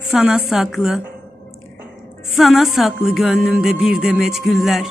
sana saklı. Sana saklı gönlümde bir demet güller.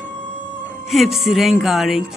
Hepsi rengarenk,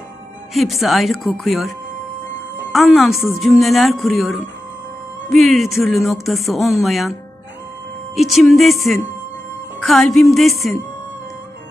hepsi ayrı kokuyor. Anlamsız cümleler kuruyorum. Bir türlü noktası olmayan. İçimdesin, kalbimdesin,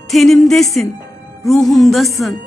tenimdesin, ruhumdasın.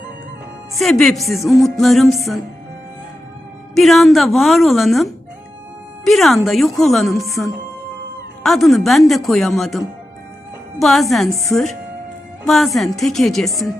Sebepsiz umutlarımsın. Bir anda var olanım, bir anda yok olanımsın. Adını ben de koyamadım. Bazen sır, bazen tek hecesin.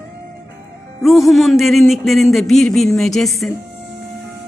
Ruhumun derinliklerinde bir bilmecesin.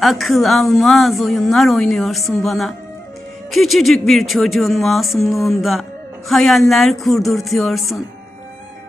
Akıl almaz oyunlar oynuyorsun bana. Küçücük bir çocuğun masumluğunda hayaller kurdurtuyorsun.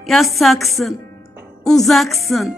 Yasaksın, uzaksın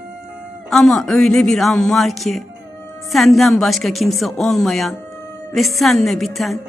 ama öyle bir an var ki senden başka kimse olmayan ve senle biten,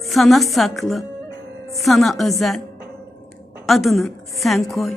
sana saklı, sana özel. Adını sen koy.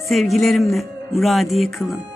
Sevgilerimle Muradiye Kılın.